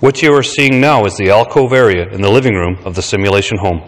What you are seeing now is the alcove area in the living room of the simulation home.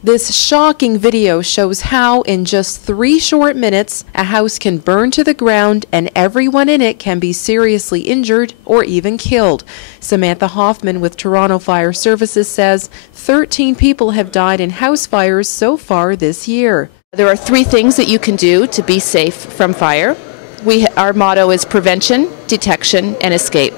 This shocking video shows how, in just three short minutes, a house can burn to the ground and everyone in it can be seriously injured or even killed. Samantha Hoffman with Toronto Fire Services says 13 people have died in house fires so far this year. There are three things that you can do to be safe from fire. We, our motto is prevention, detection, and escape.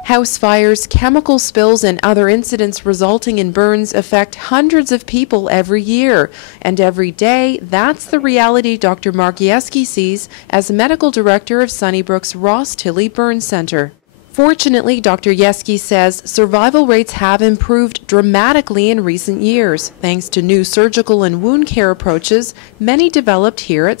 House fires, chemical spills, and other incidents resulting in burns affect hundreds of people every year. And every day, that's the reality Dr. Marc Jeschke sees as medical director of Sunnybrook's Ross Tilley Burn Center. Fortunately, Dr. Jeschke says survival rates have improved dramatically in recent years, thanks to new surgical and wound care approaches, many developed here at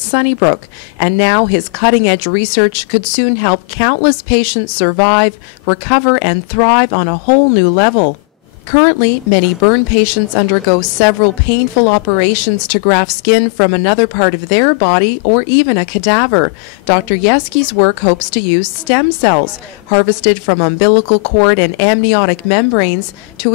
Sunnybrook. And now his cutting edge research could soon help countless patients survive, recover, and thrive on a whole new level. Currently, many burn patients undergo several painful operations to graft skin from another part of their body or even a cadaver. Dr. Jeschke's work hopes to use stem cells, harvested from umbilical cord and amniotic membranes, to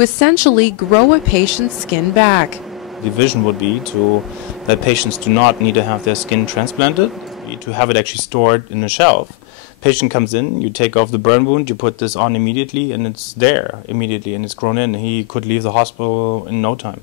essentially grow a patient's skin back. The vision would be to that patients do not need to have their skin transplanted, to have it actually stored in a shelf patient comes in, you take off the burn wound, you put this on immediately, and it's there immediately, and it's grown in. He could leave the hospital in no time.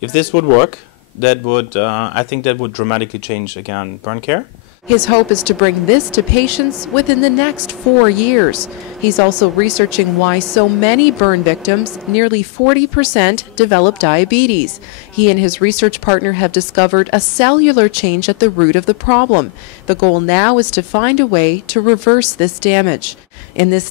If this would work, that would, uh, I think that would dramatically change again burn care. His hope is to bring this to patients within the next four years. He's also researching why so many burn victims, nearly 40%, develop diabetes. He and his research partner have discovered a cellular change at the root of the problem. The goal now is to find a way to reverse this damage. In this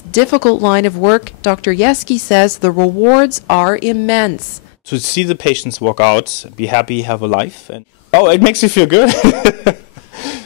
difficult line of work, Dr. Jeschke says the rewards are immense. To see the patients walk out, be happy, have a life, and oh, it makes you feel good.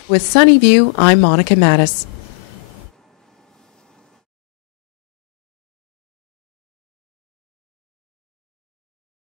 With Sunnyview, I'm Monica Mattis.